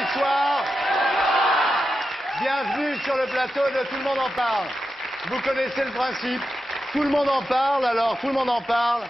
bonsoir. Bienvenue sur le plateau de Tout le monde en parle. Vous connaissez le principe. Tout le monde en parle, alors tout le monde en parle.